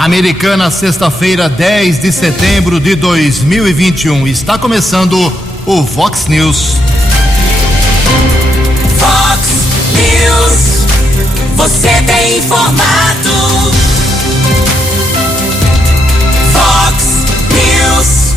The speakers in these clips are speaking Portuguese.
Americana, sexta-feira, 10 de setembro de 2021. Está começando o Vox News. Vox News. Você tem informado. Vox News.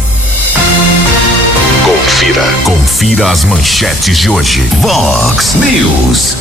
Confira. Confira as manchetes de hoje. Vox News.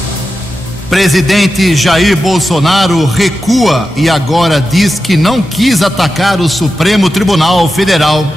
Presidente Jair Bolsonaro recua e agora diz que não quis atacar o Supremo Tribunal Federal.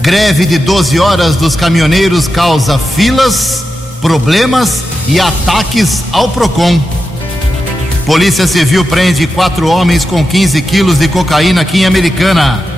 Greve de 12 horas dos caminhoneiros causa filas, problemas e ataques ao PROCON. Polícia Civil prende quatro homens com 15 quilos de cocaína aqui em Americana.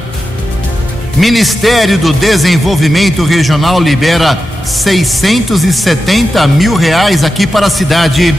Ministério do Desenvolvimento Regional libera 670 mil reais aqui para a cidade.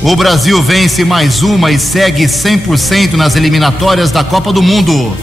O Brasil vence mais uma e segue 100% nas eliminatórias da Copa do Mundo.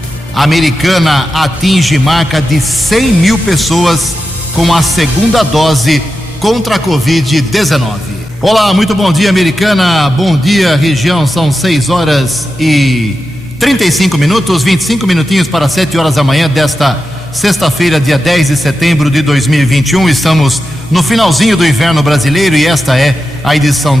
A americana atinge marca de 100 mil pessoas com a segunda dose contra a Covid-19. Olá, muito bom dia, americana. Bom dia, região. São 6 horas e 35 minutos, 25 minutinhos para 7 horas da manhã desta sexta-feira, dia 10 de setembro de 2021. Estamos no finalzinho do inverno brasileiro e esta é a edição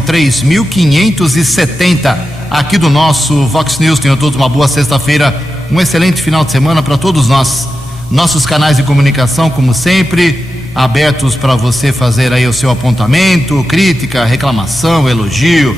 3570 aqui do nosso Vox News. Tenham todos uma boa sexta-feira, um excelente final de semana para todos nós. Nossos canais de comunicação, como sempre, abertos para você fazer aí o seu apontamento, crítica, reclamação, elogio,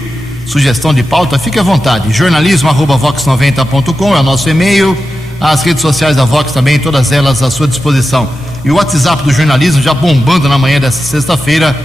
sugestão de pauta, fique à vontade. Jornalismo@vox90.com é o nosso e-mail as redes sociais da Vox também, todas elas à sua disposição. E o WhatsApp do jornalismo já bombando na manhã dessa sexta-feira,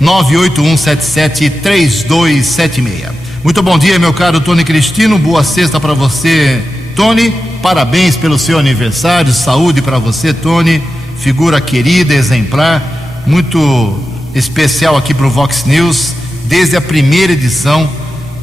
981773276. Muito bom dia, meu caro Tony Cristino. Boa sexta para você, Tony. Parabéns pelo seu aniversário. Saúde para você, Tony. Figura querida, exemplar, muito especial aqui para o Vox News. Desde a primeira edição,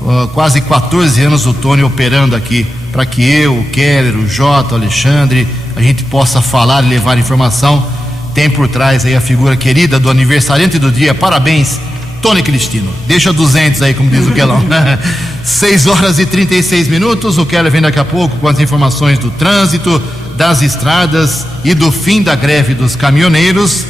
uh, quase 14 anos o Tony operando aqui para que eu, o Keller, o Jota, o Alexandre, a gente possa falar e levar informação. Tem por trás aí a figura querida do aniversariante do dia. Parabéns, Tony Cristino. Deixa 200 aí, como diz o Kelão. 6 horas e 36 minutos. O Keller vem daqui a pouco com as informações do trânsito, das estradas e do fim da greve dos caminhoneiros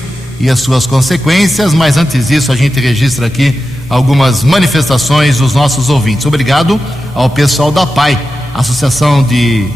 e as suas consequências. Mas antes disso, a gente registra aqui algumas manifestações dos nossos ouvintes. Obrigado ao pessoal da PAI Associação de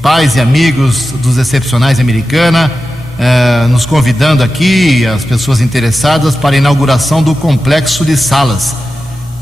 Pais e Amigos dos Excepcionais Americana, eh, nos convidando aqui, as pessoas interessadas, para a inauguração do complexo de salas.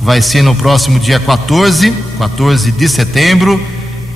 Vai ser no próximo dia 14, 14 de setembro,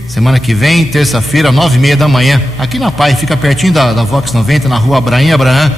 semana que vem, terça-feira, nove e meia da manhã, aqui na PAI, fica pertinho da, da Vox 90, na rua Abraão Abraham,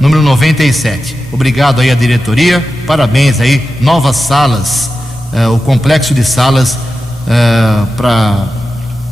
número 97. Obrigado aí à diretoria, parabéns aí, novas salas, eh, o complexo de salas uh, para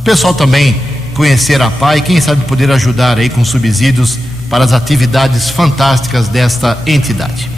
o pessoal também conhecer a PAI quem sabe poder ajudar aí com subsídios para as atividades fantásticas desta entidade.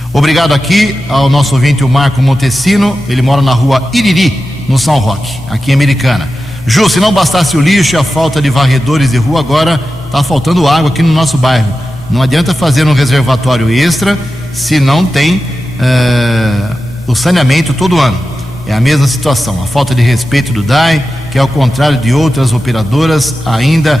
Obrigado aqui ao nosso ouvinte, o Marco Montesino, ele mora na rua Iriri, no São Roque, aqui em Americana. Ju, se não bastasse o lixo e a falta de varredores de rua, agora está faltando água aqui no nosso bairro. Não adianta fazer um reservatório extra se não tem uh, o saneamento todo ano. É a mesma situação, a falta de respeito do DAI, que ao contrário de outras operadoras, ainda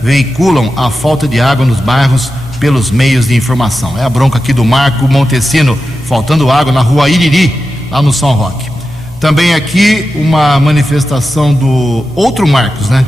veiculam a falta de água nos bairros pelos meios de informação. É a bronca aqui do Marco Montesino, faltando água na rua Iriri, lá no São Roque. Também aqui uma manifestação do outro Marcos, né?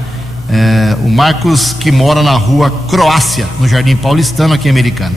É, o Marcos que mora na rua Croácia, no Jardim Paulistano, aqui em Americana.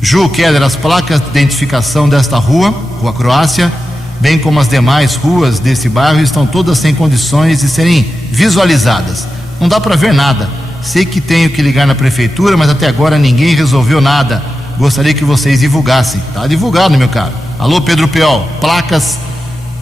Ju Keller, as placas de identificação desta rua, Rua Croácia, bem como as demais ruas desse bairro, estão todas sem condições de serem visualizadas. Não dá para ver nada. Sei que tenho que ligar na prefeitura, mas até agora ninguém resolveu nada. Gostaria que vocês divulgassem. Tá divulgado, meu caro. Alô, Pedro Peol. Placas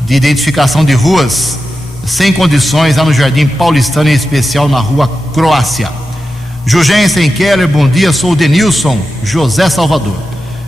de identificação de ruas sem condições lá no Jardim Paulistano, em especial na rua Croácia. Jugensen Keller, bom dia. Sou o Denilson José Salvador.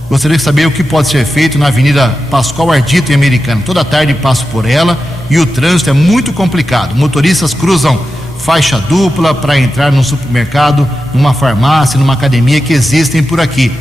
Gostaria de saber o que pode ser feito na Avenida Pascoal Ardito em Americana. Toda tarde passo por ela e o trânsito é muito complicado. Motoristas cruzam faixa dupla para entrar num supermercado, numa farmácia, numa academia que existem por aqui.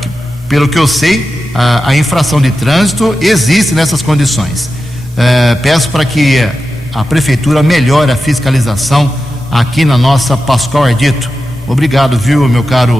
Que, pelo que eu sei, a, a infração de trânsito existe nessas condições. É, peço para que a prefeitura melhore a fiscalização aqui na nossa Pascoal Ardito. Obrigado, viu, meu caro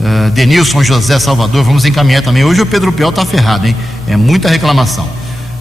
uh, Denilson José Salvador. Vamos encaminhar também. Hoje o Pedro Piel está ferrado, hein? É muita reclamação.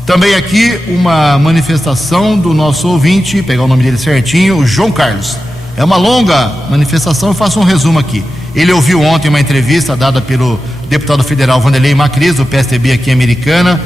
Também aqui uma manifestação do nosso ouvinte, pegar o nome dele certinho, o João Carlos. É uma longa manifestação, eu faço um resumo aqui. Ele ouviu ontem uma entrevista dada pelo deputado federal Vanderlei Macris, do PSDB aqui americana,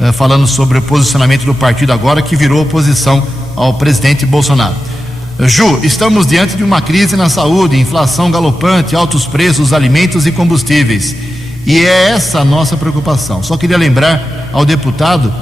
uh, falando sobre o posicionamento do partido agora, que virou oposição ao presidente Bolsonaro. Ju, estamos diante de uma crise na saúde, inflação galopante, altos preços alimentos e combustíveis. E é essa a nossa preocupação. Só queria lembrar ao deputado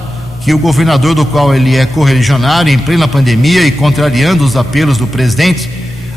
que o governador do qual ele é correligionário, em plena pandemia e contrariando os apelos do presidente,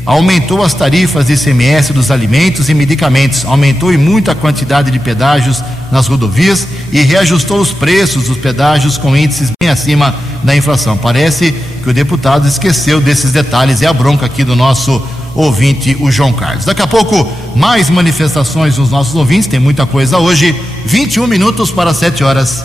aumentou as tarifas de ICMS dos alimentos e medicamentos, aumentou em muito a quantidade de pedágios nas rodovias e reajustou os preços dos pedágios com índices bem acima da inflação. Parece que o deputado esqueceu desses detalhes, é a bronca aqui do nosso ouvinte, o João Carlos. Daqui a pouco, mais manifestações dos nossos ouvintes, tem muita coisa hoje. 21 minutos para 7 horas.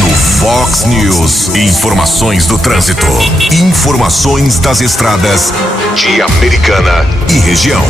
No Fox News, informações do trânsito. Informações das estradas de Americana e região.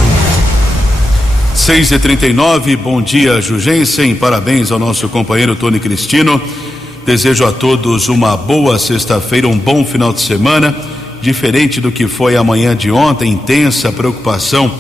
6 e 39 bom dia, Jugensen. Parabéns ao nosso companheiro Tony Cristino. Desejo a todos uma boa sexta-feira, um bom final de semana. Diferente do que foi a manhã de ontem, intensa preocupação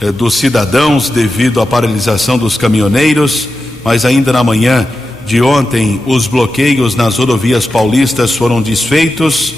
eh, dos cidadãos devido à paralisação dos caminhoneiros, mas ainda na manhã de ontem, os bloqueios nas rodovias paulistas foram desfeitos.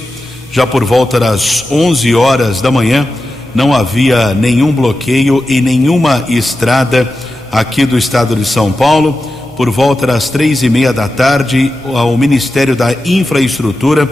Já por volta das 11 horas da manhã, não havia nenhum bloqueio em nenhuma estrada aqui do estado de São Paulo por volta das três e meia da tarde, o Ministério da Infraestrutura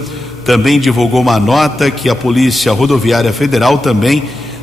também divulgou uma nota que a Polícia Rodoviária Federal também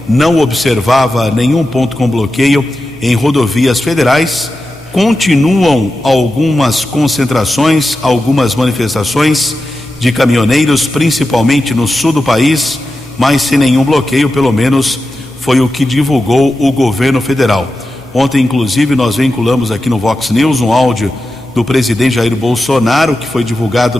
não observava nenhum ponto com bloqueio em rodovias federais. Continuam algumas concentrações, algumas manifestações de caminhoneiros, principalmente no sul do país, mas sem nenhum bloqueio, pelo menos foi o que divulgou o governo federal. Ontem, inclusive, nós vinculamos aqui no Vox News um áudio do presidente Jair Bolsonaro, que foi divulgado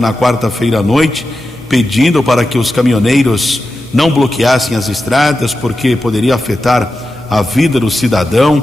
na quarta-feira à noite, pedindo para que os caminhoneiros não bloqueassem as estradas, porque poderia afetar a vida do cidadão,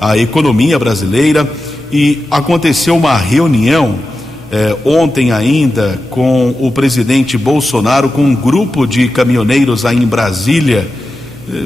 a economia brasileira. E aconteceu uma reunião eh, ontem ainda com o presidente Bolsonaro, com um grupo de caminhoneiros aí em Brasília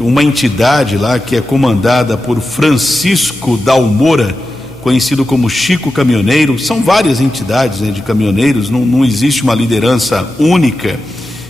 uma entidade lá que é comandada por Francisco Dalmora, conhecido como Chico Caminhoneiro. São várias entidades né, de caminhoneiros, não, não existe uma liderança única.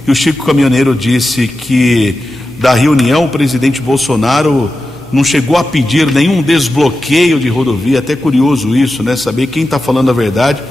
E o Chico Caminhoneiro disse que da reunião o presidente Bolsonaro não chegou a pedir nenhum desbloqueio de rodovia. Até curioso isso, né? Saber quem está falando a verdade.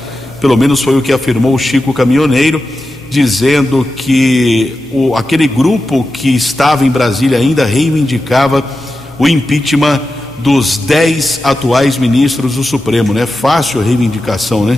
Pelo menos foi o que afirmou o Chico Caminhoneiro dizendo que o, aquele grupo que estava em Brasília ainda reivindicava o impeachment dos dez atuais ministros do Supremo, né? Fácil a reivindicação, né?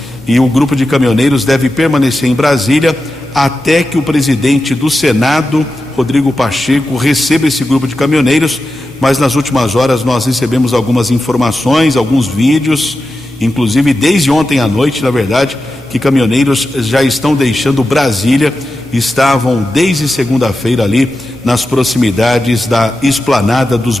E o grupo de caminhoneiros deve permanecer em Brasília até que o presidente do Senado, Rodrigo Pacheco, receba esse grupo de caminhoneiros. Mas nas últimas horas nós recebemos algumas informações, alguns vídeos, inclusive desde ontem à noite, na verdade, que caminhoneiros já estão deixando Brasília, estavam desde segunda-feira ali nas proximidades da esplanada dos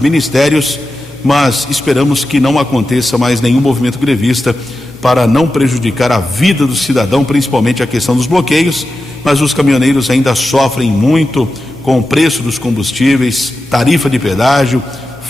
ministérios, mas esperamos que não aconteça mais nenhum movimento grevista para não prejudicar a vida do cidadão, principalmente a questão dos bloqueios, mas os caminhoneiros ainda sofrem muito com o preço dos combustíveis, tarifa de pedágio,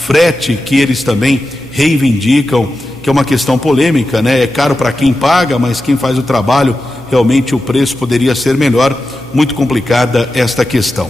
frete que eles também reivindicam que é uma questão polêmica, né? É caro para quem paga, mas quem faz o trabalho, realmente o preço poderia ser melhor. Muito complicada esta questão.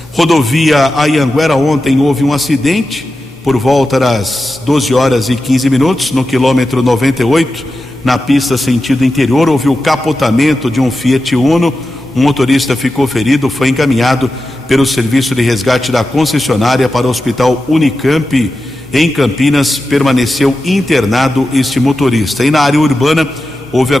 Rodovia Ayanguera, ontem houve um acidente por volta das 12 horas e 15 minutos, no quilômetro 98, na pista sentido interior, houve o capotamento de um Fiat Uno. Um motorista ficou ferido, foi encaminhado pelo serviço de resgate da concessionária para o Hospital Unicamp em Campinas, permaneceu internado este motorista. E na área urbana, houve a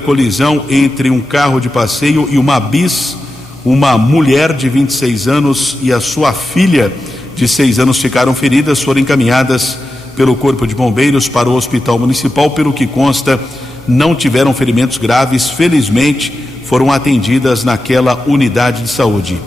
colisão entre um carro de passeio e uma bis. Uma mulher de 26 anos e a sua filha de 6 anos ficaram feridas, foram encaminhadas pelo Corpo de Bombeiros para o Hospital Municipal. Pelo que consta, não tiveram ferimentos graves. Felizmente, foram atendidas naquela unidade de saúde.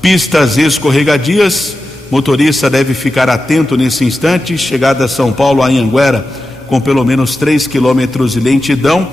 Pistas escorregadias, motorista deve ficar atento nesse instante. Chegada a São Paulo, a Anhanguera, com pelo menos 3 quilômetros de lentidão.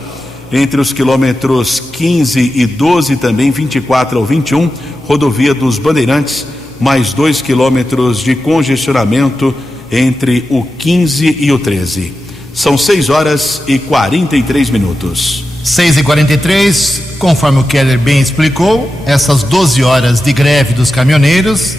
Entre os quilômetros 15 e 12, também 24 ao 21, rodovia dos Bandeirantes, mais 2 quilômetros de congestionamento entre o 15 e o 13. São 6 horas e 43 minutos. 6 e 43 conforme o Keller bem explicou, essas 12 horas de greve dos caminhoneiros,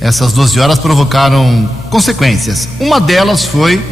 essas 12 horas provocaram consequências. Uma delas foi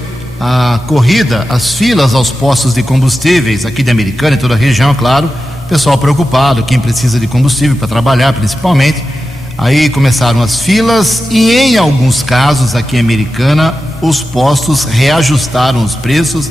a corrida, as filas aos postos de combustíveis aqui de Americana e toda a região, claro. Pessoal preocupado, quem precisa de combustível para trabalhar principalmente. Aí começaram as filas e em alguns casos aqui em Americana os postos reajustaram os preços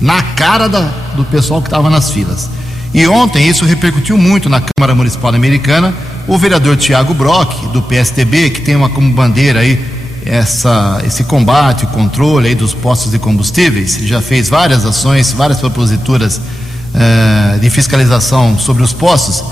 na cara da, do pessoal que estava nas filas. E ontem isso repercutiu muito na Câmara Municipal Americana. O vereador Tiago Brock, do PSTB, que tem uma como bandeira aí essa, esse combate, controle aí dos postos de combustíveis, já fez várias ações, várias proposituras uh, de fiscalização sobre os postos,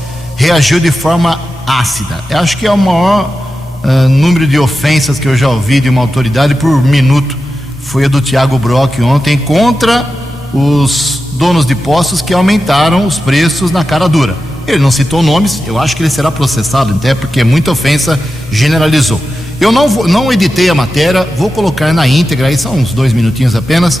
reagiu de forma ácida. Eu acho que é o maior uh, número de ofensas que eu já ouvi de uma autoridade por minuto foi a do Tiago Brock ontem contra os donos de postos que aumentaram os preços na cara dura. Ele não citou nomes, eu acho que ele será processado, até porque muita ofensa generalizou. Eu não, vou, não editei a matéria, vou colocar na íntegra, aí são uns dois minutinhos apenas,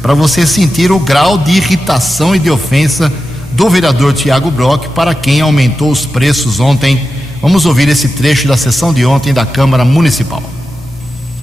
para você sentir o grau de irritação e de ofensa do vereador Tiago Brock para quem aumentou os preços ontem. Vamos ouvir esse trecho da sessão de ontem da Câmara Municipal.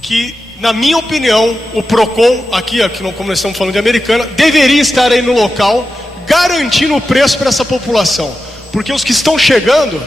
Que, na minha opinião, o PROCON, aqui, aqui como nós estamos falando de americana, deveria estar aí no local garantindo o preço para essa população. Porque os que estão chegando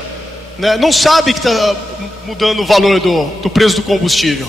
né, não sabem que está mudando o valor do, do preço do combustível.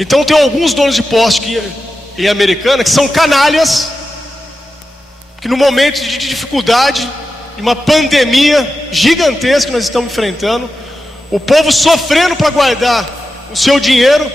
Então tem alguns donos de poste que, em Americana que são canalhas, que no momento de dificuldade, de uma pandemia gigantesca que nós estamos enfrentando, o povo sofrendo para guardar o seu dinheiro,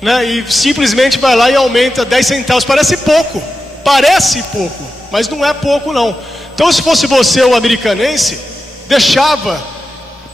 né, e simplesmente vai lá e aumenta 10 centavos. Parece pouco, parece pouco, mas não é pouco não. Então, se fosse você o americanense, deixava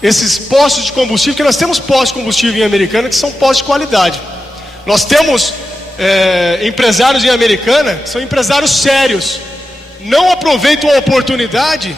esses postos de combustível, que nós temos postos de combustível em Americana que são postos de qualidade. Nós temos é, empresários em Americana que são empresários sérios, não aproveitam a oportunidade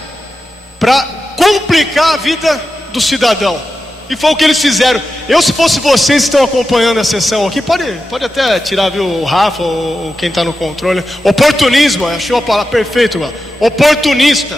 para complicar a vida do cidadão. E foi o que eles fizeram. Eu, se fosse vocês que estão acompanhando a sessão aqui, pode, pode até tirar viu, o Rafa ou, ou quem está no controle. Oportunismo, achou a palavra perfeita, oportunista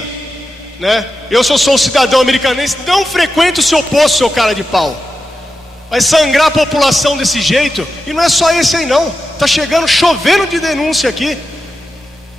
né? Eu só sou um cidadão americanense, não frequento o seu posto, seu cara de pau. Vai sangrar a população desse jeito, e não é só esse aí não. Tá chegando chovendo de denúncia aqui.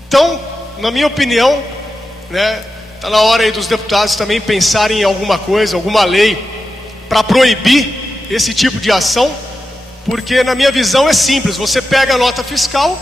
Então, na minha opinião, né, tá na hora aí dos deputados também pensarem em alguma coisa, alguma lei para proibir esse tipo de ação, porque na minha visão é simples, você pega a nota fiscal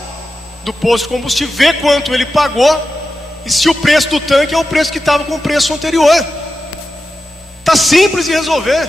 do posto de combustível, vê quanto ele pagou e se o preço do tanque é o preço que estava com o preço anterior. Tá simples de resolver.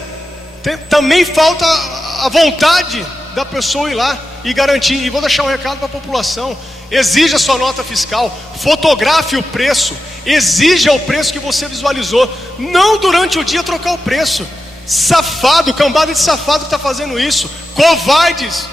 Tem, também falta a vontade da pessoa ir lá e garantir. E vou deixar um recado para a população: exija sua nota fiscal, fotografe o preço, exija o preço que você visualizou. Não durante o dia trocar o preço. Safado, cambada de safado que está fazendo isso. Covardes.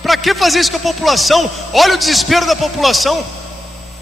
Para que fazer isso com a população? Olha o desespero da população.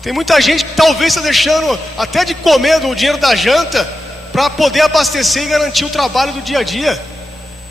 Tem muita gente que talvez está deixando até de comer do dinheiro da janta para poder abastecer e garantir o trabalho do dia a dia.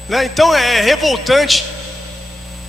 Né? Então é revoltante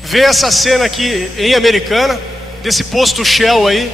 ver essa cena aqui em Americana, desse posto Shell aí,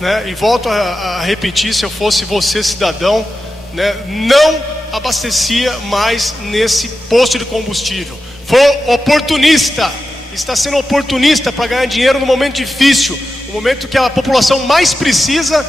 né? e volto a, a repetir: se eu fosse você, cidadão, né? não abastecia mais nesse posto de combustível. Foi oportunista, está sendo oportunista para ganhar dinheiro no momento difícil o momento que a população mais precisa,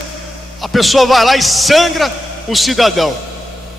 a pessoa vai lá e sangra o cidadão.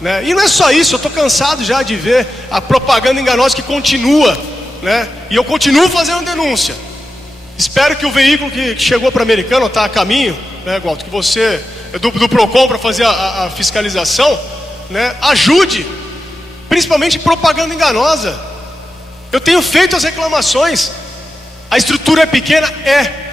Né? E não é só isso, eu estou cansado já de ver a propaganda enganosa que continua, né? e eu continuo fazendo denúncia. Espero que o veículo que, chegou para o americano, está a caminho, né, Walter, que você, do, do PROCON para fazer a, a fiscalização, né, ajude, principalmente propaganda enganosa. Eu tenho feito as reclamações, a estrutura é pequena? É,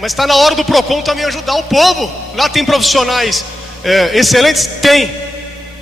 mas está na hora do PROCON também ajudar o povo. Lá tem profissionais é, excelentes? Tem.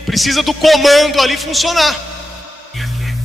Precisa do comando ali funcionar.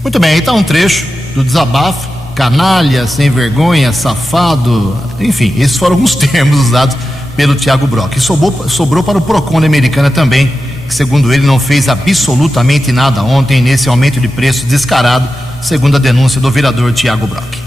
Muito bem, aí está um trecho do desabafo. Canalha, sem vergonha, safado, enfim, esses foram alguns termos usados pelo Tiago Brock. E sobrou, sobrou para o Procon da Americana também, que segundo ele não fez absolutamente nada ontem nesse aumento de preço descarado, segundo a denúncia do vereador Tiago Brock.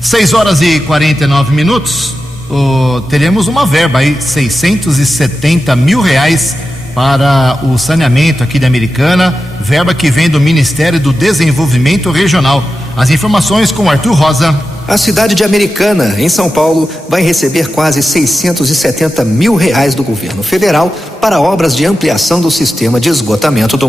6 horas e 49 minutos, oh, teremos uma verba aí, 670 mil reais para o saneamento aqui da Americana, verba que vem do Ministério do Desenvolvimento Regional. As informações com Arthur Rosa. A cidade de Americana, em São Paulo, vai receber quase 670 mil reais do governo federal para obras de ampliação do sistema de esgotamento do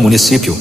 município.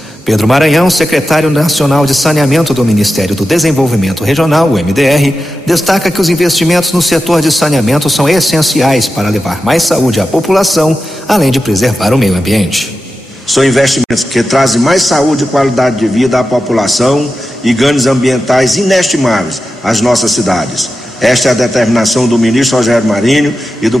Pedro Maranhão, secretário nacional de saneamento do Ministério do Desenvolvimento Regional, o MDR, destaca que os investimentos no setor de saneamento são essenciais para levar mais saúde à população, além de preservar o meio ambiente. São investimentos que trazem mais saúde e qualidade de vida à população e ganhos ambientais inestimáveis às nossas cidades. Esta é a determinação do ministro Rogério Marinho e do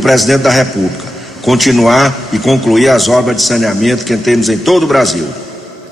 presidente da República. Continuar e concluir as obras de saneamento que temos em todo o Brasil.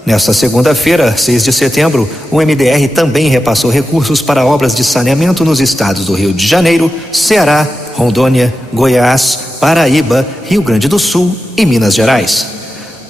Nesta segunda-feira, 6 de setembro, o MDR também repassou recursos para obras de saneamento nos estados do Rio de Janeiro, Ceará, Rondônia, Goiás, Paraíba, Rio Grande do Sul e Minas Gerais.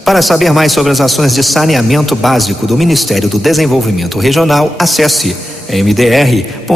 Para saber mais sobre as ações de saneamento básico do Ministério do Desenvolvimento Regional, acesse mdr.gov.br.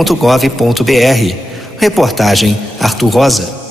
Reportagem Arthur Rosa.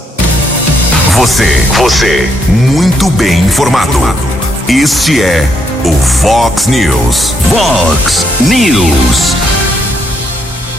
Você, você, muito bem informado. Este é o Fox News. Fox News.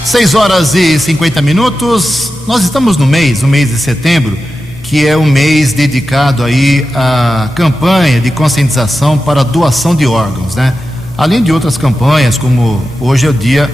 6 horas e 50 minutos. Nós estamos no mês, o mês de setembro, que é um mês dedicado aí à campanha de conscientização para doação de órgãos, né? Além de outras campanhas, como hoje é o dia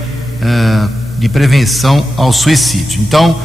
de prevenção ao suicídio. Então,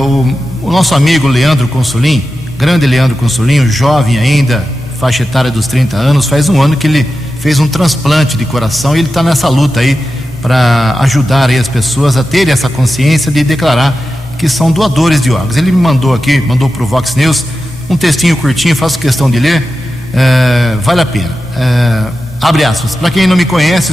o, o, nosso amigo Leandro Consolim, grande Leandro Consolim, jovem ainda, faixa etária dos 30 anos, faz um ano que ele fez um transplante de coração e ele está nessa luta aí para ajudar aí as pessoas a terem essa consciência de declarar que são doadores de órgãos. Ele me mandou aqui, mandou para o Vox News um textinho curtinho, faço questão de ler, é, vale a pena. É, abre aspas. Para quem não me conhece,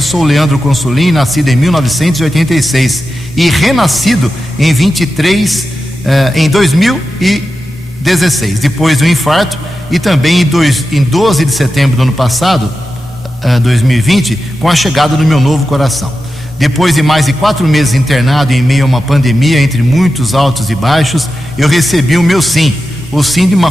sou Leandro Consolim, nascido em 1986 e renascido em 23, é, em 2016, depois do infarto e também em, dois, em 12 de setembro do ano passado, uh, 2020, com a chegada do meu novo coração. Depois de mais de quatro meses internado em meio a uma pandemia, entre muitos altos e baixos, eu recebi o meu sim, o sim de uma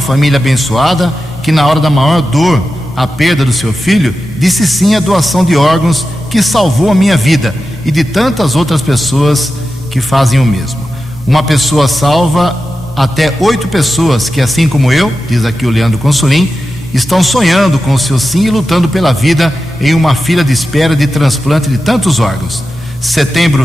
família abençoada que, na hora da maior dor, a perda do seu filho, disse sim à doação de órgãos que salvou a minha vida e de tantas outras pessoas que fazem o mesmo. Uma pessoa salva até oito pessoas que, assim como eu, diz aqui o Leandro Consolim, estão sonhando com o seu sim e lutando pela vida em uma fila de espera de transplante de tantos órgãos. Setembro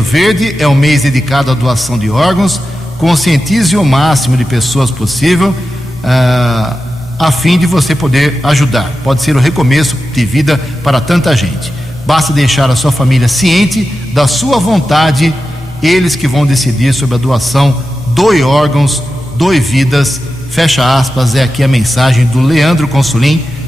Verde é o mês dedicado à doação de órgãos. Conscientize o máximo de pessoas possível uh, a fim de você poder ajudar. Pode ser o recomeço de vida para tanta gente. Basta deixar a sua família ciente da sua vontade, eles que vão decidir sobre a doação. Doe órgãos, doe vidas. Fecha aspas, é aqui a mensagem do Leandro Consulim,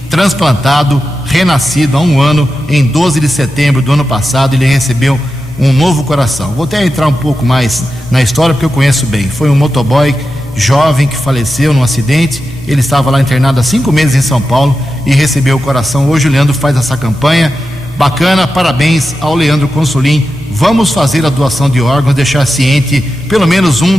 transplantado, renascido há um ano, em 12 de setembro do ano passado, ele recebeu um novo coração. Vou até entrar um pouco mais na história porque eu conheço bem. Foi um motoboy jovem que faleceu num acidente. Ele estava lá internado há cinco meses em São Paulo e recebeu o coração. Hoje o Leandro faz essa campanha. Bacana, parabéns ao Leandro Consolim. Vamos fazer a doação de órgãos, deixar ciente pelo menos um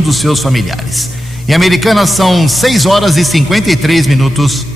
dos seus familiares. Em Americana são 6 horas e 53 minutos.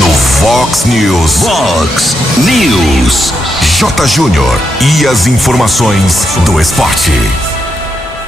No Fox News. Fox News. J. Júnior. E as informações do esporte.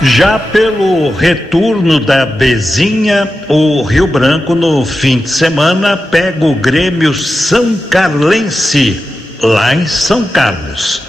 Já pelo retorno da Bezinha, o Rio Branco no fim de semana pega o Grêmio São Carlense, lá em São Carlos.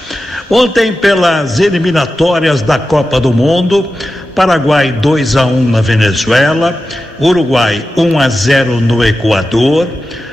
Ontem, pelas eliminatórias da Copa do Mundo, Paraguai 2 a 1 na Venezuela, Uruguai 1 a 0 no Equador,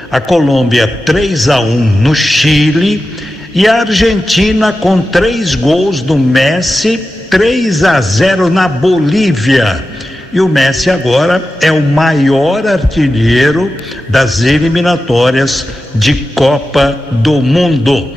a Colômbia 3 a 1 no Chile e a Argentina com três gols do Messi, 3 a 0 na Bolívia. E o Messi agora é o maior artilheiro das eliminatórias de Copa do Mundo.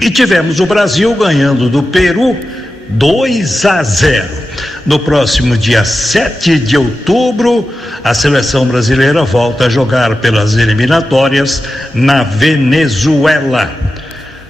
E tivemos o Brasil ganhando do Peru 2 a 0. No próximo dia 7 de outubro, a seleção brasileira volta a jogar pelas eliminatórias na Venezuela.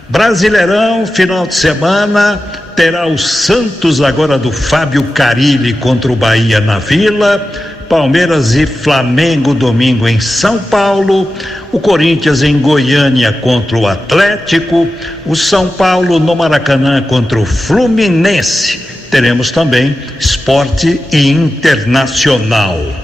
Brasileirão, final de semana, terá o Santos agora do Fábio Carilli contra o Bahia na Vila, Palmeiras e Flamengo domingo em São Paulo, o Corinthians em Goiânia contra o Atlético, o São Paulo no Maracanã contra o Fluminense. Teremos também esporte e internacional.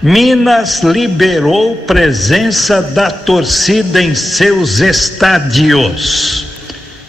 Minas liberou presença da torcida em seus estádios.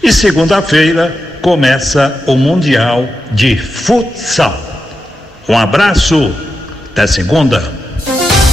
E segunda-feira começa o Mundial de Futsal. Um abraço, até segunda.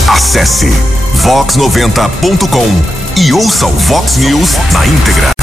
Acesse vox90.com e ouça o Vox News na íntegra.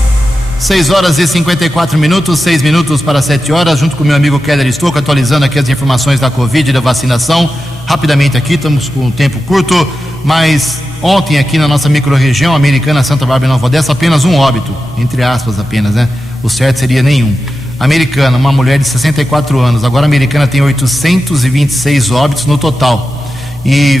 Fox News. 6 horas e 54 minutos, 6 minutos para 7 horas, junto com meu amigo Keller Estouco, atualizando aqui as informações da Covid e da vacinação. Rapidamente aqui, estamos com um tempo curto, mas ontem aqui na nossa microrregião americana Santa Bárbara e Nova Odessa, apenas um óbito, entre aspas apenas, né? O certo seria nenhum. Americana, uma mulher de 64 anos, agora a americana tem 826 óbitos no total e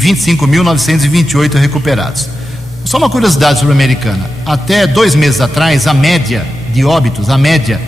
25.928 recuperados. Só uma curiosidade sobre a americana. Até dois meses atrás, a média de óbitos, a média,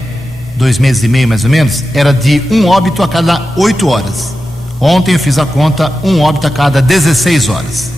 dois meses e meio mais ou menos, era de um óbito a cada oito horas. Ontem eu fiz a conta, um óbito a cada 16 horas.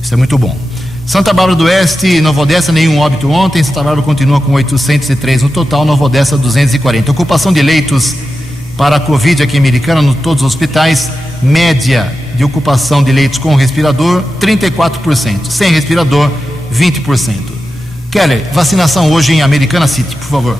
Isso é muito bom. Santa Bárbara do Oeste, Nova Odessa, nenhum óbito ontem. Santa Bárbara continua com 803 no total, Nova Odessa 240. Ocupação de leitos para a Covid aqui Americana, em todos os hospitais, média de ocupação de leitos com respirador, 34%. Sem respirador, 20%. Keller, vacinação hoje em Americana City, por favor.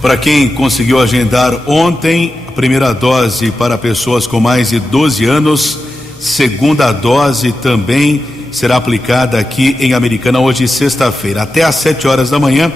Para quem conseguiu agendar ontem, a primeira dose para pessoas com mais de 12 anos, segunda dose também será aplicada aqui em Americana hoje, sexta-feira, até às 7 horas da manhã.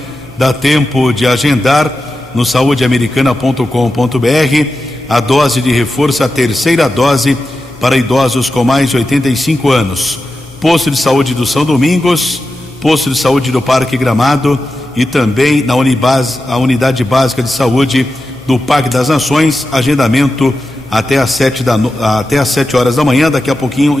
Dá tempo de agendar no saudeamericana.com.br a dose de reforço, a terceira dose para idosos com mais de 85 anos. Posto de saúde do São Domingos, posto de saúde do Parque Gramado e também na Unibas, a unidade básica de saúde do Parque das Nações, agendamento até às sete da até às sete horas da manhã. Daqui a pouquinho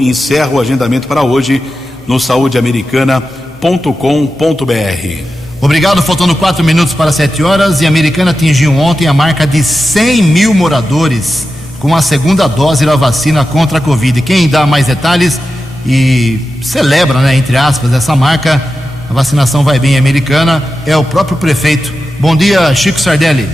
encerro o agendamento para hoje no saudeamericana.com.br. Obrigado, faltando quatro minutos para 7 horas e a Americana atingiu ontem a marca de 100 mil moradores com a segunda dose da vacina contra a Covid. Quem dá mais detalhes e celebra, né, entre aspas, essa marca, a vacinação vai bem em Americana, é o próprio prefeito. Bom dia, Chico Sardelli.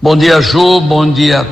Bom dia, Ju. Bom dia,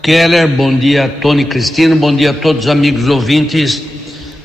Keller. Bom dia, Tony Cristino. Bom dia a todos os amigos ouvintes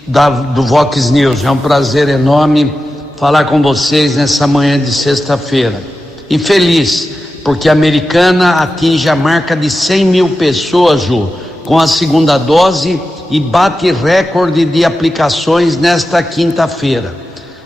da, do Vox News. É um prazer enorme falar com vocês nessa manhã de sexta-feira. E feliz, porque a americana atinge a marca de 100 mil pessoas, Ju, com a segunda dose e bate recorde de aplicações nesta quinta-feira.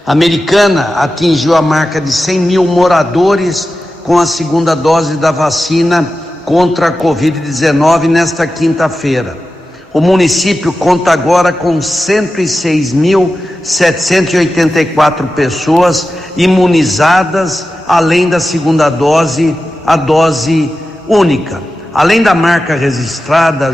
A americana atingiu a marca de 100 mil moradores com a segunda dose da vacina contra a Covid-19 nesta quinta-feira. O município conta agora com 106.784 pessoas imunizadas, além da segunda dose, a dose única. Além da marca registrada,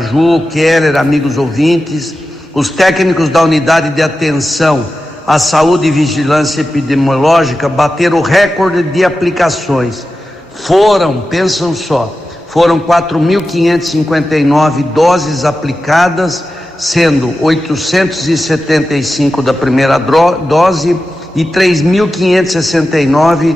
Ju, Keller, amigos ouvintes, os técnicos da unidade de atenção à saúde e vigilância epidemiológica bateram o recorde de aplicações. Foram, pensam só, foram 4.559 doses aplicadas, sendo 875 da primeira dose e 3.569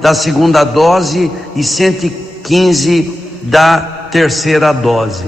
da segunda dose e 115 da terceira dose.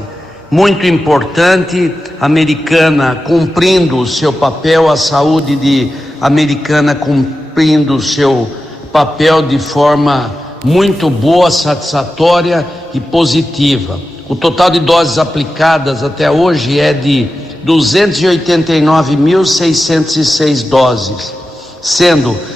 Muito importante, Americana cumprindo o seu papel, a saúde de Americana cumprindo o seu papel de forma muito boa, satisfatória e positiva. O total de doses aplicadas até hoje é de 289.606 doses, sendo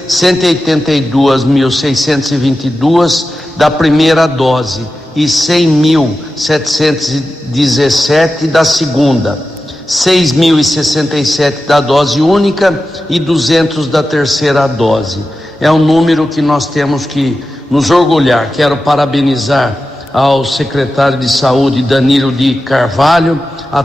182.622 da primeira dose e e 100.717 da segunda, 6.067 da dose única e 200 da terceira dose. É um número que nós temos que nos orgulhar. Quero parabenizar ao secretário de Saúde Danilo de Carvalho, a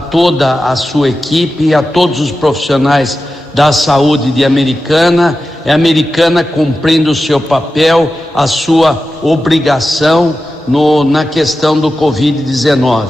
toda a sua equipe e a todos os profissionais da saúde de Americana, é Americana cumprindo o seu papel, a sua obrigação no, na questão do Covid-19.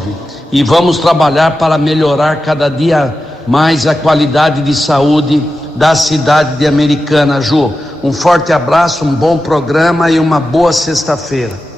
E vamos trabalhar para melhorar cada dia mais a qualidade de saúde da cidade de Americana, Ju. Um forte abraço, um bom programa e uma boa sexta-feira.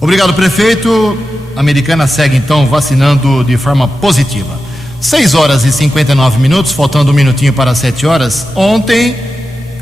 Obrigado, prefeito. A Americana segue então vacinando de forma positiva. 6 horas e 59 minutos, faltando um minutinho para 7 horas. Ontem,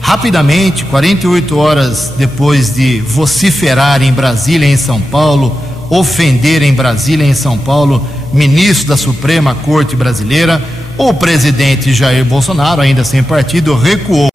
rapidamente, 48 horas depois de vociferar em Brasília, em São Paulo, ofender em Brasília, em São Paulo, ministro da Suprema Corte Brasileira, o presidente Jair Bolsonaro, ainda sem partido, recuou.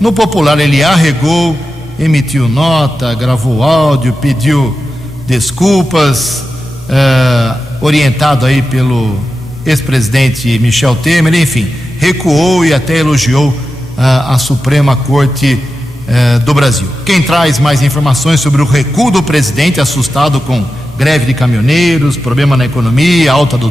No popular, ele arregou, emitiu nota, gravou áudio, pediu desculpas, uh, orientado aí pelo ex-presidente Michel Temer, enfim, recuou e até elogiou uh, a Suprema Corte uh, do Brasil. Quem traz mais informações sobre o recuo do presidente, assustado com greve de caminhoneiros, problema na economia, alta do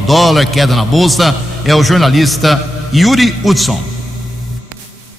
dólar, queda na bolsa, é o jornalista Yuri Hudson.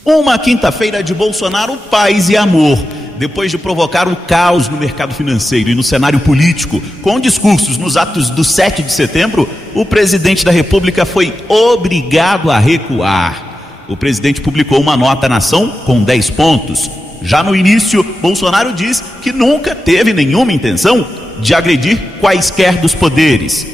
Uma quinta-feira de Bolsonaro, paz e amor depois de provocar um caos no mercado financeiro e no cenário político, com discursos nos atos do 7 de setembro, o presidente da República foi obrigado a recuar. O presidente publicou uma nota na ação com 10 pontos. Já no início, Bolsonaro diz que nunca teve nenhuma intenção de agredir quaisquer dos poderes.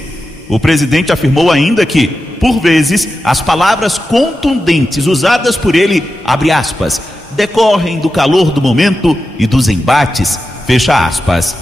O presidente afirmou ainda que, por vezes, as palavras contundentes usadas por ele, abre aspas, decorrem do calor do momento e dos embates, fecha aspas.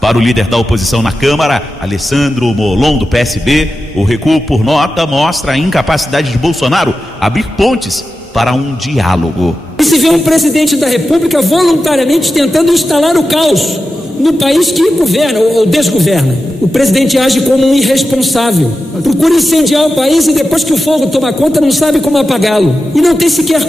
Para o líder da oposição na Câmara, Alessandro Molon, do PSB, o recuo por nota mostra a incapacidade de Bolsonaro abrir pontes para um diálogo. E se vê um presidente da República voluntariamente tentando instalar o caos no país que governa ou desgoverna. O presidente age como um irresponsável. Procura incendiar o país e depois que o fogo toma conta não sabe como apagá-lo. E não tem sequer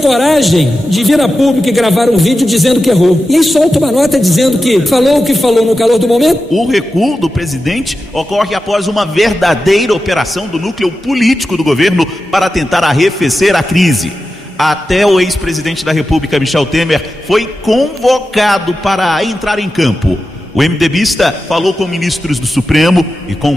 coragem de vir a público e gravar um vídeo dizendo que errou. E aí solta uma nota dizendo que falou o que falou no calor do momento. O recuo do presidente ocorre após uma verdadeira operação do núcleo político do governo para tentar arrefecer a crise até o ex-presidente da República, Michel Temer, foi convocado para entrar em campo. O MDBista falou com ministros do Supremo e com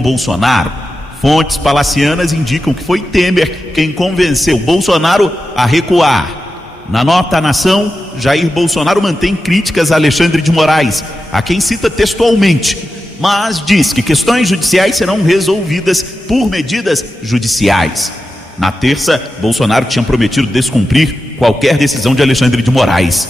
Bolsonaro. Fontes palacianas indicam que foi Temer quem convenceu Bolsonaro a recuar. Na nota à nação, Jair Bolsonaro mantém críticas a Alexandre de Moraes, a quem cita textualmente, mas diz que questões judiciais serão resolvidas por medidas judiciais. Na terça, Bolsonaro tinha prometido descumprir qualquer decisão de Alexandre de Moraes.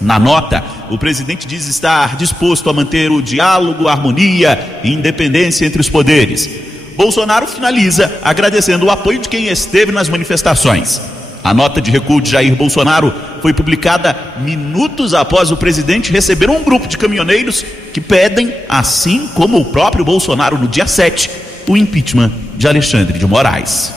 Na nota, o presidente diz estar disposto a manter o diálogo, harmonia e independência entre os poderes. Bolsonaro finaliza agradecendo o apoio de quem esteve nas manifestações. A nota de recuo de Jair Bolsonaro foi publicada minutos após o presidente receber um grupo de caminhoneiros que pedem, assim como o próprio Bolsonaro no dia 7, o impeachment de Alexandre de Moraes.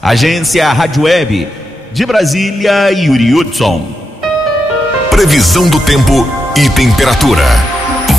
Agência Rádio Web de Brasília, Yuri Hudson. Previsão do tempo e temperatura.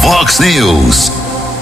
Vox News.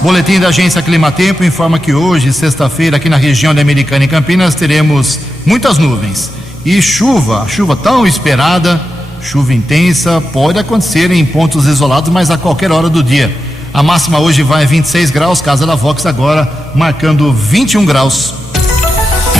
Boletim da agência Climatempo informa que hoje, sexta-feira, aqui na região da Americana e Campinas, teremos muitas nuvens e chuva, chuva tão esperada, chuva intensa, pode acontecer em pontos isolados, mas a qualquer hora do dia. A máxima hoje vai a 26 graus, casa da Vox agora marcando 21 graus.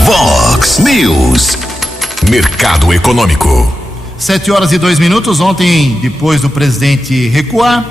Vox News. Mercado Econômico. Sete horas e dois minutos. Ontem, depois do presidente recuar,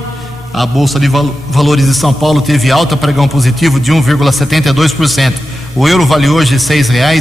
a Bolsa de Valores de São Paulo teve alta, pregão positivo de 1,72%. O euro vale hoje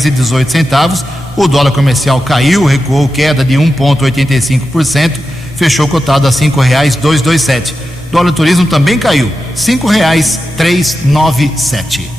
dezoito centavos. O dólar comercial caiu, recuou queda de 1,85%, fechou cotado a dois sete. Dólar turismo também caiu, nove sete.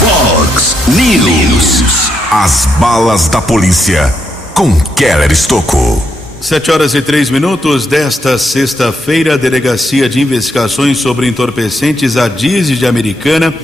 Fox News. As balas da polícia com Keller Estocco. Sete horas e três minutos desta sexta-feira, a Delegacia de Investigações sobre Entorpecentes, a DISE de Americana,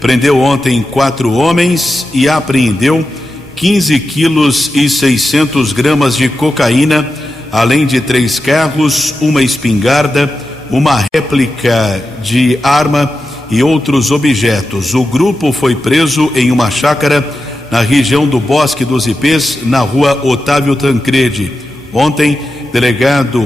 prendeu ontem quatro homens e apreendeu 15 quilos e 600 gramas de cocaína, além de três carros, uma espingarda, uma réplica de arma e outros objetos. O grupo foi preso em uma chácara na região do Bosque dos Ipês, na rua Otávio Tancredi. Ontem, delegado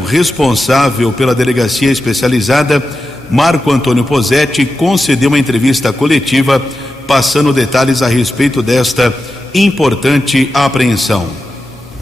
responsável pela delegacia especializada, Marco Antônio Posetti, concedeu uma entrevista coletiva passando detalhes a respeito desta importante apreensão.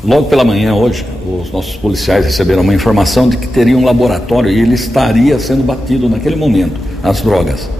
Logo pela manhã, hoje, os nossos policiais receberam uma informação de que teria um laboratório e ele estaria sendo batido naquele momento, as drogas.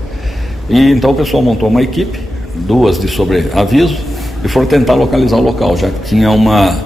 E então o pessoal montou uma equipe, duas de sobreaviso, e foram tentar localizar o local, já que tinha uma,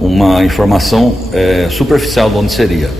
uma informação é, superficial de onde seria.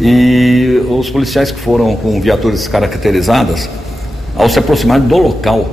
E os policiais que foram com viaturas caracterizadas, ao se aproximar do local,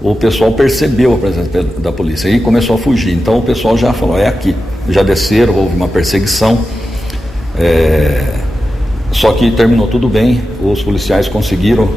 o pessoal percebeu a presença da polícia e começou a fugir. Então o pessoal já falou: é aqui. Já desceram, houve uma perseguição. É... Só que terminou tudo bem, os policiais conseguiram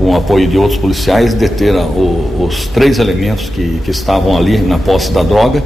com o apoio de outros policiais, deter o, os três elementos que, que estavam ali na posse da droga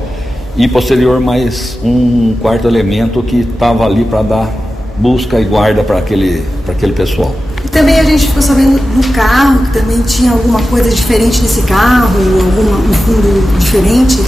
e posterior mais um quarto elemento que estava ali para dar busca e guarda para aquele, aquele pessoal. E também a gente ficou sabendo do carro, que também tinha alguma coisa diferente nesse carro, alguma, um fundo diferente.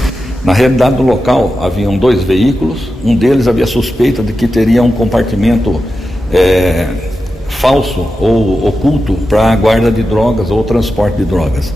Na realidade, no local haviam dois veículos, um deles havia suspeita de que teria um compartimento é, falso ou oculto para a guarda de drogas ou transporte de drogas.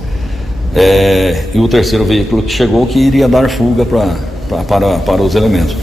É, e o terceiro veículo que chegou que iria dar fuga pra, pra, para, para os elementos.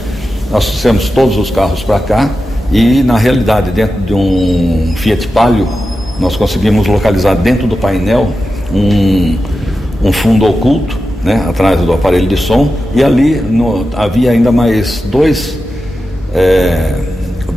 Nós trouxemos todos os carros para cá e, na realidade, dentro de um Fiat Palio, nós conseguimos localizar dentro do painel um, um fundo oculto, né, atrás do aparelho de som, e ali no, havia ainda mais dois. É,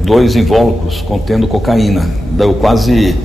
dois invólucros contendo cocaína. Deu quase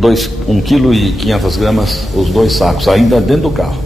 1,5 kg e 500 gramas os dois sacos, ainda dentro do carro.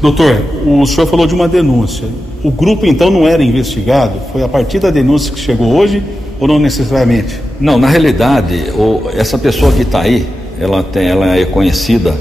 Doutor, o senhor falou de uma denúncia. O grupo então não era investigado? Foi a partir da denúncia que chegou hoje ou não necessariamente? Não, na realidade, o, essa pessoa que está aí, ela, tem, ela é conhecida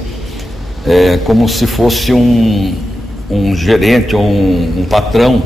é, como se fosse um, um gerente ou um, um patrão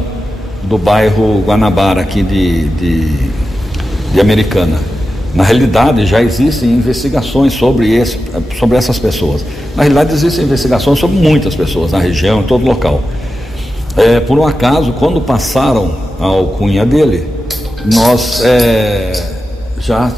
do bairro Guanabara aqui de, de de Americana. Na realidade, já existem investigações sobre, esse, sobre essas pessoas. Na realidade, existem investigações sobre muitas pessoas na região, em todo local. É, por um acaso, quando passaram a alcunha dele, nós é, já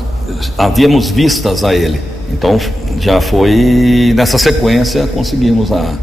havíamos vistas a ele. Então, já foi nessa sequência conseguimos a,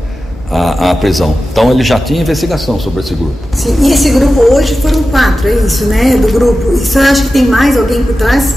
a, a, prisão. Então ele já tinha investigação sobre esse grupo. Sim, e esse grupo hoje foram quatro, é isso, né? Do grupo. E você acha que tem mais alguém por trás?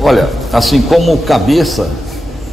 Olha, assim como cabeça,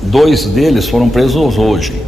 dois deles foram presos hoje.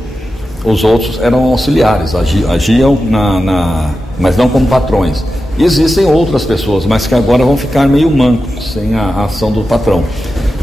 Os outros eram auxiliares, agiam na, na mas não como patrões. Existem outras pessoas, mas que agora vão ficar meio mancos, sem a, a ação do patrão.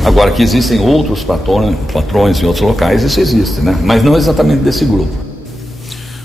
Agora que existem outros patrões, patrões em outros locais, isso existe, né? Mas não exatamente desse grupo.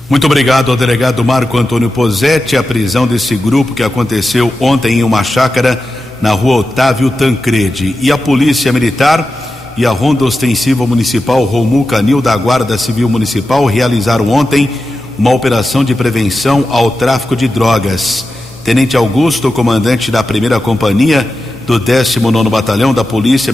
Muito obrigado ao delegado Marco Antônio Posetti. A prisão desse grupo que aconteceu ontem em uma chácara na rua Otávio Tancredi. E a Polícia Militar e a Ronda Ostensiva Municipal Romul Canil da Guarda Civil Municipal realizaram ontem uma operação de prevenção ao tráfico de drogas. Tenente Augusto, comandante da primeira companhia do 19 Batalhão da Polícia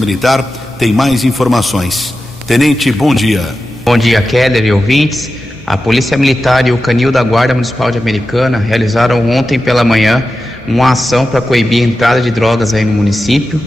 Militar, tem mais informações. Tenente, bom dia. Bom dia, Keller e ouvintes. A Polícia Militar e o Canil da Guarda Municipal de Americana realizaram ontem pela manhã uma ação para coibir a entrada de drogas aí no município.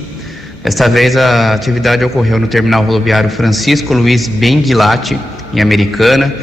Desta vez a atividade ocorreu no terminal rodoviário Francisco Luiz Benguilate, em Americana.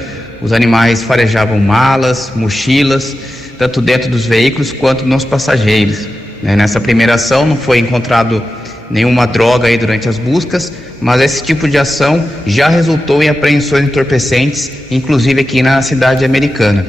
Os animais farejavam malas, mochilas, tanto dentro dos veículos quanto nos passageiros. Né? Nessa primeira ação não foi encontrado nenhuma droga aí durante as buscas, mas esse tipo de ação já resultou em apreensões entorpecentes, inclusive aqui na cidade americana.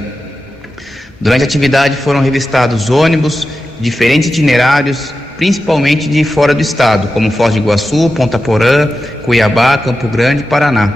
Durante a atividade foram revistados ônibus, diferentes itinerários, principalmente de fora do estado, como Foz do Iguaçu, Ponta Porã, Cuiabá, Campo Grande, Paraná.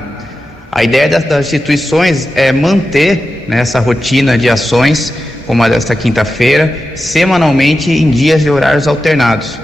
A ideia das, instituições é manter né, essa rotina de ações como a desta quinta-feira, semanalmente em dias e horários alternados.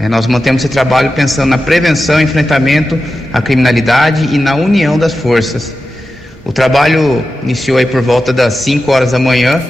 É, nós mantemos esse trabalho pensando na prevenção enfrentamento à criminalidade e na união das forças. O trabalho iniciou aí por volta das 5 horas da manhã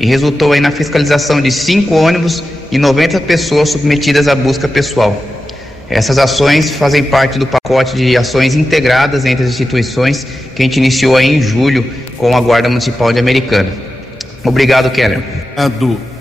e resultou aí na fiscalização de cinco ônibus e 90 pessoas submetidas à busca pessoal. Essas ações fazem parte do pacote de ações integradas entre as instituições que a gente iniciou aí em julho com a Guarda Municipal de Americana. Obrigado, Keller.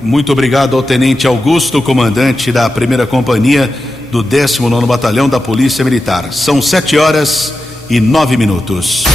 Muito obrigado ao Tenente Augusto, comandante da primeira companhia do 19 Batalhão da Polícia Militar. São sete horas e nove minutos.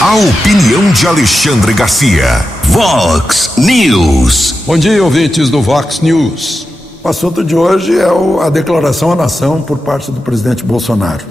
A opinião de Alexandre Garcia. Vox News. Bom dia, ouvintes do Vox News. O assunto de hoje é o, a declaração à nação por parte do presidente Bolsonaro.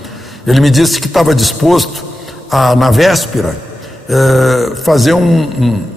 Ele me disse que estava disposto a, na véspera, eh, fazer um, um,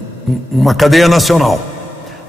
uma cadeia nacional,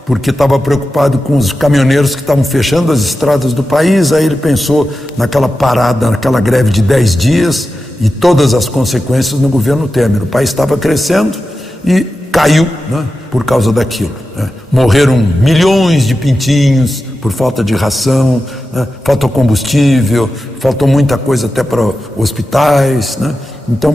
porque estava preocupado com os caminhoneiros que estavam fechando as estradas do país. Aí ele pensou naquela parada, naquela greve de 10 dias e todas as consequências no governo Temer. O país estava crescendo e caiu né, por causa daquilo. Né. Morreram milhões de pintinhos por falta de ração, né, faltou combustível, faltou muita coisa até para hospitais. Né. Então,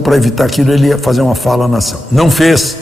para evitar aquilo, ele ia fazer uma fala à nação. Não fez,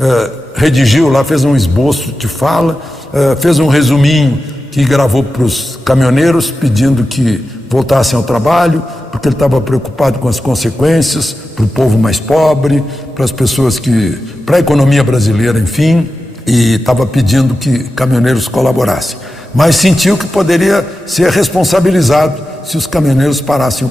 uh, redigiu lá, fez um esboço de fala, uh, fez um resuminho que gravou para os caminhoneiros pedindo que voltassem ao trabalho, porque ele estava preocupado com as consequências para o povo mais pobre, para as pessoas que. para a economia brasileira, enfim, e estava pedindo que caminhoneiros colaborassem. Mas sentiu que poderia ser responsabilizado se os caminhoneiros parassem o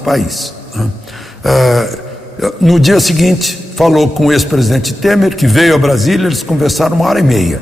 país. Né? Uh, no dia seguinte, falou com o ex-presidente Temer, que veio a Brasília, eles conversaram uma hora e meia.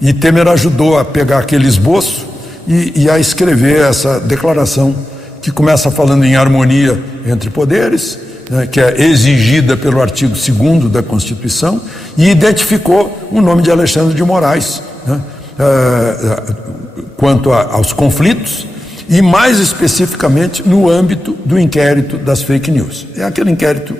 E Temer ajudou a pegar aquele esboço e, e a escrever essa declaração que começa falando em harmonia entre poderes, né, que é exigida pelo artigo 2 da Constituição, e identificou o nome de Alexandre de Moraes né, uh, quanto a, aos conflitos e, mais especificamente, no âmbito do inquérito das fake news. É aquele inquérito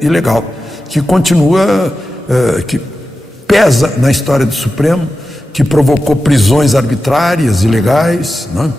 ilegal que continua, uh, que pesa na história do Supremo, que provocou prisões arbitrárias, ilegais, né?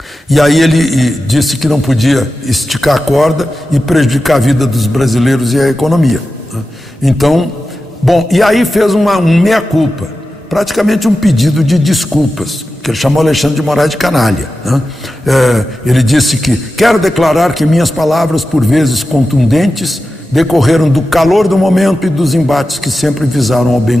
E aí ele disse que não podia esticar a corda e prejudicar a vida dos brasileiros e a economia. Né? Então, bom, e aí fez uma um meia-culpa, praticamente um pedido de desculpas, que ele chamou Alexandre de Moraes de canalha. Né? É, ele disse que quero declarar que minhas palavras, por vezes contundentes, decorreram do calor do momento e dos embates que sempre visaram ao bem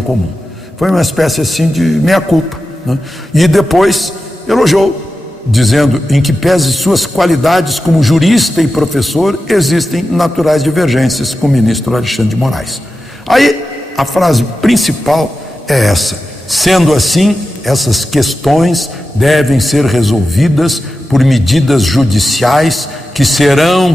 comum. Foi uma espécie assim de meia-culpa. Né? E depois elogiou dizendo em que pese suas qualidades como jurista e professor, existem naturais divergências com o ministro Alexandre de Moraes. Aí a frase principal é essa: sendo assim, essas questões devem ser resolvidas por medidas judiciais que serão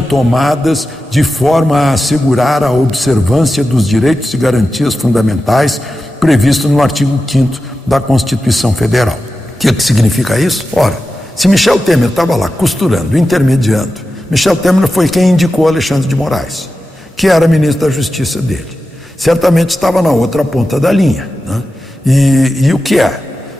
tomadas de forma a assegurar a observância dos direitos e garantias fundamentais previstos no artigo 5 da Constituição Federal. O que, que significa isso? Ora, se Michel Temer estava lá costurando, intermediando, Michel Temer foi quem indicou Alexandre de Moraes, que era ministro da Justiça dele. Certamente estava na outra ponta da linha. Né? E, e, o que é?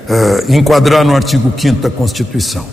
Uh, enquadrar no artigo 5 da Constituição.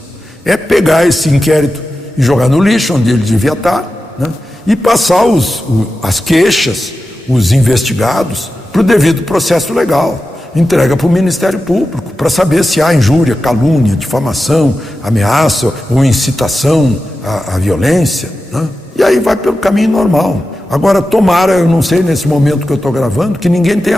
É pegar esse inquérito e jogar no lixo, onde ele devia estar, né? e passar os, o, as queixas, os investigados, para o devido processo legal entrega para o Ministério Público para saber se há injúria, calúnia, difamação, ameaça ou incitação à, à violência. Né? E aí vai pelo caminho normal. Agora, tomara, eu não sei nesse momento que eu estou gravando, que ninguém tenha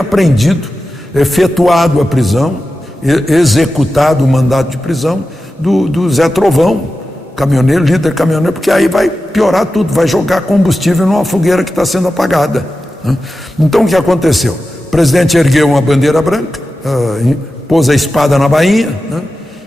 aprendido, efetuado a prisão, executado o mandato de prisão do, do Zé Trovão, caminhoneiro, líder caminhoneiro, porque aí vai piorar tudo, vai jogar combustível numa fogueira que está sendo apagada. Né? Então, o que aconteceu? O presidente ergueu uma bandeira branca, uh, pôs a espada na bainha né,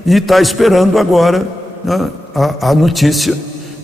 e está esperando agora né, a, a, notícia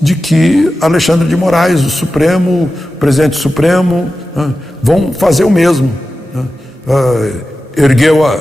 de que Alexandre de Moraes, o Supremo, o presidente Supremo, né, vão fazer o mesmo. Uh, ergueu a.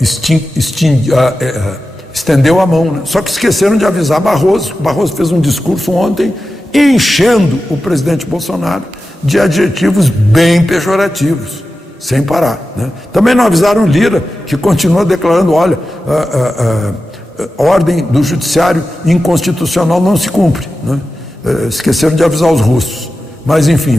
Extin, extin, uh, estendeu a mão, né? só que esqueceram de avisar Barroso. Barroso fez um discurso ontem enchendo o presidente Bolsonaro de adjetivos bem pejorativos sem parar. Né? Também não avisaram Lira, que continua declarando: olha, a, a, a ordem do judiciário inconstitucional não se cumpre. Né? É, esqueceram de avisar os russos. Mas, enfim,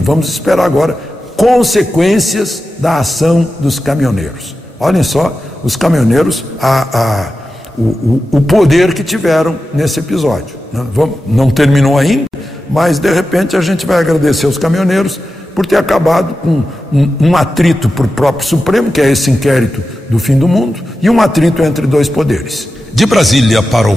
vamos esperar agora consequências da ação dos caminhoneiros. Olhem só, os caminhoneiros, a, a, o, o, poder que tiveram nesse episódio. Né? Vamos, não terminou ainda, mas de repente a gente vai agradecer os caminhoneiros por ter acabado com um, um atrito para o próprio Supremo, que é esse inquérito do fim do mundo, e um atrito entre dois poderes. De Brasília para o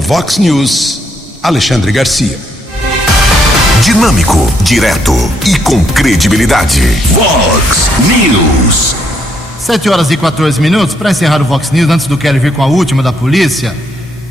Vox News, Alexandre Garcia. Dinâmico, direto e com credibilidade. Vox News. 7 horas e 14 minutos. Para encerrar o Vox News, antes do Kelly vir com a última da polícia,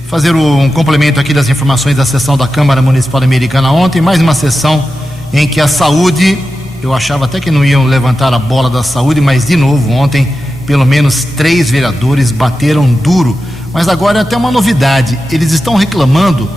fazer um complemento aqui das informações da sessão da Câmara Municipal Americana ontem. Mais uma sessão em que a saúde, eu achava até que não iam levantar a bola da saúde, mas de novo, ontem, pelo menos três vereadores bateram duro. Mas agora é até uma novidade: eles estão reclamando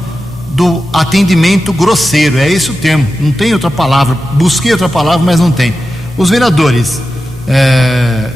do atendimento grosseiro, é esse o termo, não tem outra palavra. Busquei outra palavra, mas não tem. Os vereadores, é,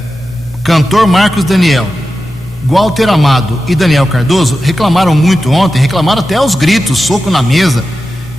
cantor Marcos Daniel, Walter Amado e Daniel Cardoso reclamaram muito ontem, reclamaram até aos gritos, soco na mesa,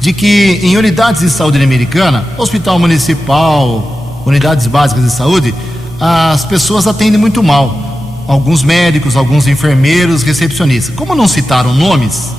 de que em unidades de saúde americana, hospital municipal, unidades básicas de saúde, as pessoas atendem muito mal. Alguns médicos, alguns enfermeiros, recepcionistas. Como não citaram nomes,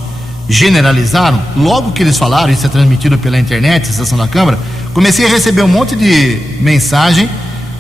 generalizaram, logo que eles falaram, isso é transmitido pela internet, sessão da Câmara, comecei a receber um monte de mensagem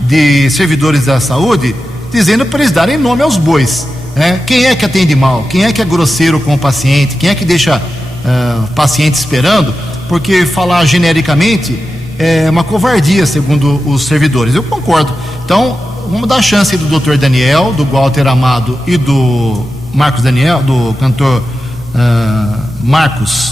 de servidores da saúde dizendo para eles darem nome aos bois. Né? Quem é que atende mal? Quem é que é grosseiro com o paciente? Quem é que deixa uh, o paciente esperando? Porque falar genericamente é uma covardia, segundo os servidores. Eu concordo. Então, vamos dar chance do doutor Daniel, do Walter Amado e do Marcos Daniel, do cantor uh, Marcos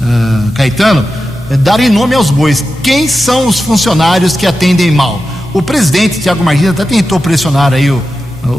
uh, Caetano, darem nome aos bois. Quem são os funcionários que atendem mal? O presidente Tiago Martins até tentou pressionar aí o,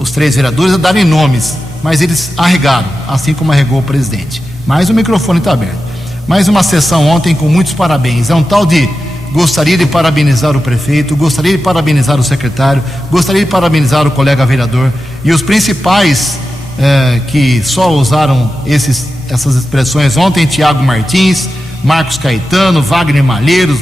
os três vereadores a darem nomes, mas eles arregaram, assim como arregou o presidente. Mas o microfone está aberto. Mais uma sessão ontem com muitos parabéns. É um tal de gostaria de parabenizar o prefeito, gostaria de parabenizar o secretário, gostaria de parabenizar o colega vereador e os principais eh, que só usaram esses essas expressões ontem: Tiago Martins, Marcos Caetano, Wagner Malheiros,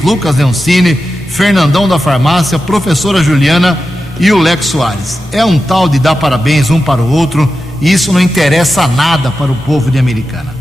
Lucas Leoncini, Fernandão da Farmácia, professora Juliana e o Lex Soares. É um tal de dar parabéns um para o outro, e isso não interessa nada para o povo de Americana.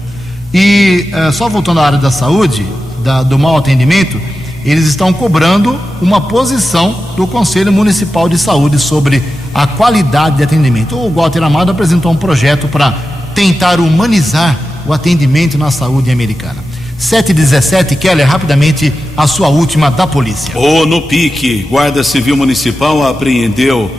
E uh, só voltando à área da saúde, da, do mau atendimento, eles estão cobrando uma posição do Conselho Municipal de Saúde sobre a qualidade de atendimento. O Walter Amado apresentou um projeto para tentar humanizar o atendimento na saúde americana. 717, Keller, rapidamente a sua última da polícia. O no pique, Guarda Civil Municipal apreendeu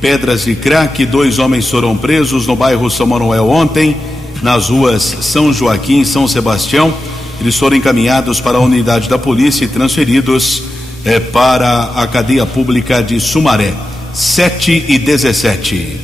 pedras de crack. Dois homens foram presos no bairro São Manuel ontem, nas ruas São Joaquim e São Sebastião. Eles foram encaminhados para a unidade da polícia e transferidos eh, para a cadeia pública de Sumaré. 7 e 17.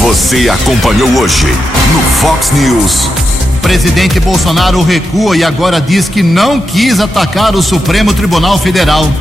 Você acompanhou hoje no Fox News. Presidente Bolsonaro recua e agora diz que não quis atacar o Supremo Tribunal Federal.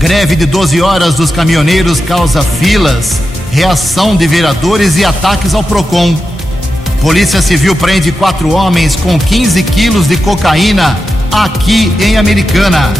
Greve de 12 horas dos caminhoneiros causa filas, reação de vereadores e ataques ao PROCON. Polícia Civil prende quatro homens com 15 quilos de cocaína aqui em Americana.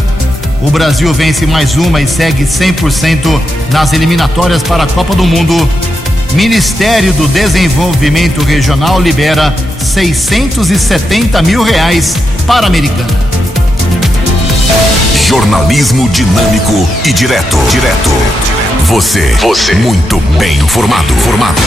O Brasil vence mais uma e segue 100% nas eliminatórias para a Copa do Mundo. Ministério do Desenvolvimento Regional libera 670 mil reais para a Americana. Jornalismo dinâmico e direto. Direto. Você. Você. Muito bem informado. Formado.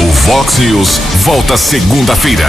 O Vox News volta segunda-feira.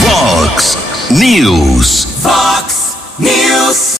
Vox News. Vox News.